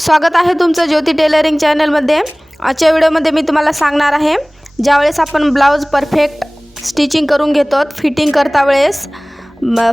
स्वागत आहे तुमचं ज्योती टेलरिंग चॅनलमध्ये. आजच्या व्हिडिओमध्ये मी तुम्हाला सांगणार आहे ज्यावेळेस आपण ब्लाऊज परफेक्ट स्टिचिंग करून घेतो फिटिंग करता वेळेस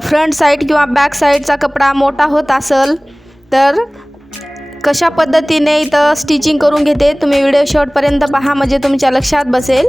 फ्रंट साईड किंवा बॅक साईडचा कपडा मोठा होत असेल तर कशा पद्धतीने इथं स्टिचिंग करून घेते तुम्ही व्हिडिओ शेवटपर्यंत पहा म्हणजे तुमच्या लक्षात बसेल.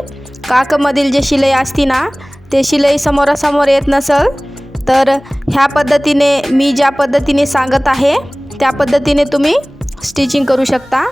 काकमधील जे शिलाई असती ना ते शिलाई समोरासमोर येत नसेल तर ह्या पद्धतीने मी ज्या पद्धतीने सांगत आहे त्या पद्धतीने तुम्ही स्टिचिंग करू शकता.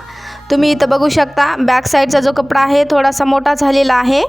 तुम्ही इथं बघू शकता बॅक साईडचा जो कपडा आहे थोडासा मोठा झालेला आहे.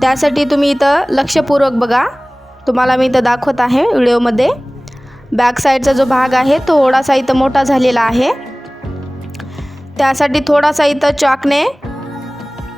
त्यासाठी तुम्ही इथं लक्षपूर्वक बघा. तुम्हाला मी इथं दाखवत आहे व्हिडिओमध्ये. बॅक साईडचा जो भाग आहे तो थोडासा इथं मोठा झालेला आहे. त्यासाठी थोडासा इथं चॉकने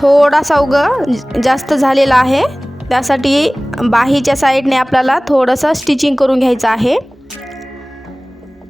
थोडासा उगं जास्त झालेला आहे. त्यासाठी बाहीच्या साईडने आपल्याला थोडंसं स्टिचिंग करून घ्यायचं आहे.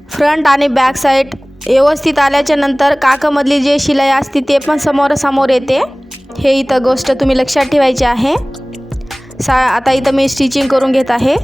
फ्रंट आणि बॅक साईड व्यवस्थित आल्याच्यानंतर काकामधली जे शिलाई असते ते पण समोरासमोर येते. हे इथं गोष्ट तुम्ही लक्षात ठेवायची आहे. सा आता इथं मी स्टिचिंग करून घेत आहे.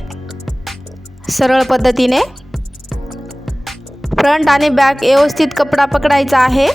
सरळ पद्धतीने. फ्रंट आणि बॅक व्यवस्थित कपडा पकडायचा आहे.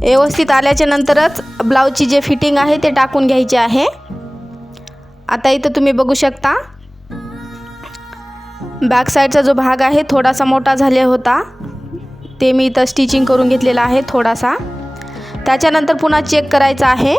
व्यवस्थित आल्याच्या नंतरच ब्लाऊजची जे फिटिंग आहे ते टाकून घ्यायचे आहे. आता इथं तुम्ही बघू शकता. बॅक साईडचा जो भाग आहे थोडासा मोठा झाले होता. ते मी इथं स्टिचिंग करून घेतलेला आहे थोडासा. त्याच्यानंतर पुन्हा चेक करायचा आहे.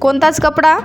कोणताच कपडा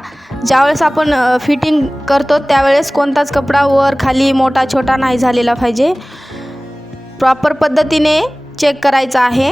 ज्यावेळेस आपण फिटिंग करतो त्यावेळेस कोणताच कपडा वर खाली मोठा छोटा नाही झालेला पाहिजे. प्रॉपर पद्धतीने चेक करायचा आहे.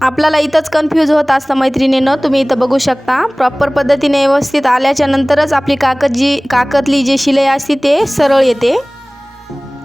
आपल्याला इथंच कन्फ्यूज होत असतं मैत्रिणीनं तुम्ही इथं बघू शकता. प्रॉपर पद्धतीने व्यवस्थित आल्याच्या नंतरच आपली काकद जी काकतली जी शिलाई असते ते सरळ येते.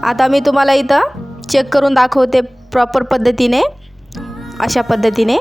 आता मी तुम्हाला इथं चेक करून दाखवते. प्रॉपर पद्धतीने अशा पद्धतीने.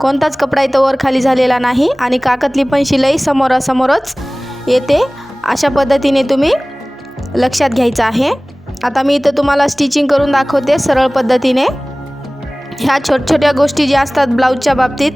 कोणताच कपडा इथं वर खाली झालेला नाही आणि काकातली पण शिलाई समोरासमोरच येते. अशा पद्धतीने तुम्ही लक्षात घ्यायचं आहे. आता मी इथं तुम्हाला स्टिचिंग करून दाखवते सरळ पद्धतीने. ह्या छोट छोट्या गोष्टी ज्या असतात ब्लाऊजच्या बाबतीत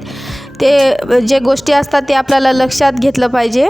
ते जे गोष्टी असतात ते आपल्याला लक्षात घेतलं पाहिजे.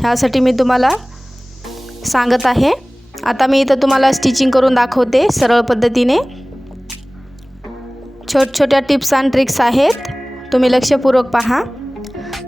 ह्यासाठी मी तुम्हाला सांगत आहे. आता मी इथं तुम्हाला स्टिचिंग करून दाखवते सरळ पद्धतीने. छोट छोट्या टिप्स अँड ट्रिक्स आहेत. तुम्ही लक्षपूर्वक पहा.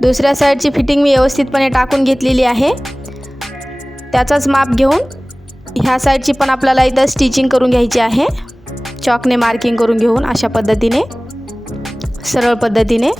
दुसऱ्या साईडची फिटिंग मी व्यवस्थितपणे टाकून घेतलेली आहे. त्याचाच माप घेऊन ह्या साईडची पण आपल्याला इथं स्टिचिंग करून घ्यायची आहे. चॉकने मार्किंग करून घेऊन अशा पद्धतीने सरळ पद्धतीने.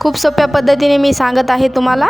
खूप सोप्या पद्धतीने मी सांगत आहे तुम्हाला.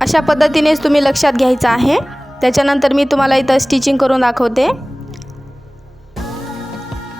अशा पद्धतीनेच तुम्ही लक्षात घ्यायचं आहे. त्याच्यानंतर मी तुम्हाला इथं स्टिचिंग करून दाखवते.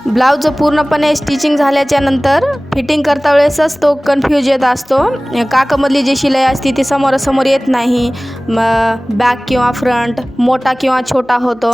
ब्लाऊज पूर्णपणे स्टिचिंग झाल्याच्यानंतर फिटिंग करता वेळेसच तो कन्फ्यूज येत असतो. काकामधली जी शिलाई असते ती समोरासमोर येत नाही. बॅक किंवा फ्रंट मोठा किंवा छोटा होतो.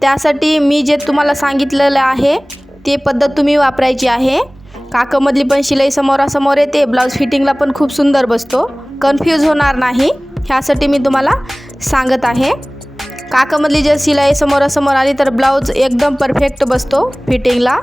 त्यासाठी मी जे तुम्हाला सांगितलेलं आहे ते पद्धत तुम्ही वापरायची आहे. काकामधली पण शिलाई समोरासमोर येते. ब्लाऊज फिटिंगला पण खूप सुंदर बसतो. कन्फ्यूज होणार नाही. ह्यासाठी मी तुम्हाला सांगत आहे. काकामधली जर शिलाई समोरासमोर आली तर ब्लाऊज एकदम परफेक्ट बसतो फिटिंगला.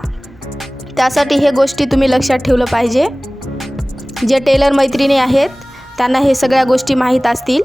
त्यासाठी हे गोष्टी तुम्ही लक्षात ठेवलं पाहिजे. जे टेलर मैत्रिणी आहेत त्यांना हे सगळ्या गोष्टी माहीत असतील.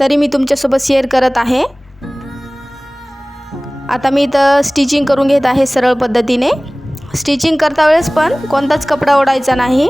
तरी मी तुमच्यासोबत शेअर करत आहे. आता मी इथं स्टिचिंग करून घेत आहे सरळ पद्धतीने. स्टिचिंग करता वेळेस पण कोणताच कपडा ओढायचा नाही.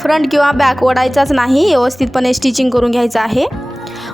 फ्रंट किंवा बॅक ओढायचाच नाही व्यवस्थितपणे स्टिचिंग करून घ्यायचं आहे.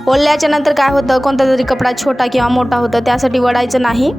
ओढल्याच्या नंतर काय होतं? कोणता तरी कपडा छोटा किंवा मोठा होतं त्यासाठी वडायचं नाही.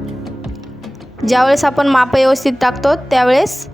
ज्यावेळेस आपण माप व्यवस्थित टाकतो त्यावेळेस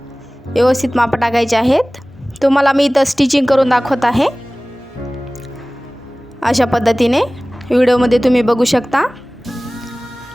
व्यवस्थित मापं टाकायचे आहेत. तुम्हाला मी इथं स्टिचिंग करून दाखवत आहे. अशा पद्धतीने व्हिडिओमध्ये तुम्ही बघू शकता.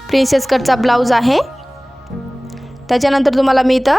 प्रिन्सेस कटचा ब्लाऊज आहे. त्याच्यानंतर तुम्हाला मी इथं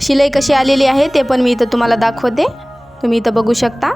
शिलाई कशी आलेली आहे ते पण मी इथं तुम्हाला दाखवते. तुम्ही इथं बघू शकता.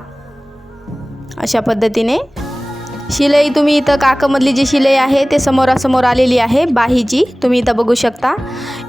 अशा पद्धतीने शिलाई तुम्ही इथं काकामधली जी शिलाई आहे ते समोरासमोर आलेली आहे बाहीची. तुम्ही इथं बघू शकता.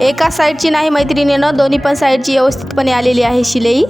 एका साईडची नाही मैत्रिणीनं दोन्ही पण साईडची व्यवस्थितपणे आलेली आहे शिलाई.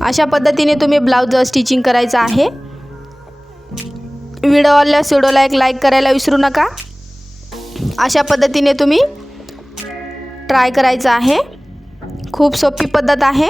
अशा पद्धतीने तुम्ही ब्लाऊज स्टिचिंग करायचं आहे. व्हिडिओ आल्यास व्हिडिओला एक लाईक करायला विसरू नका. अशा पद्धतीने तुम्ही ट्राय करायचं आहे. खूप सोपी पद्धत आहे.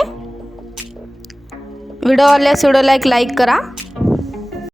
व्हिडिओ आल्यास व्हिडिओला एक लाईक करा.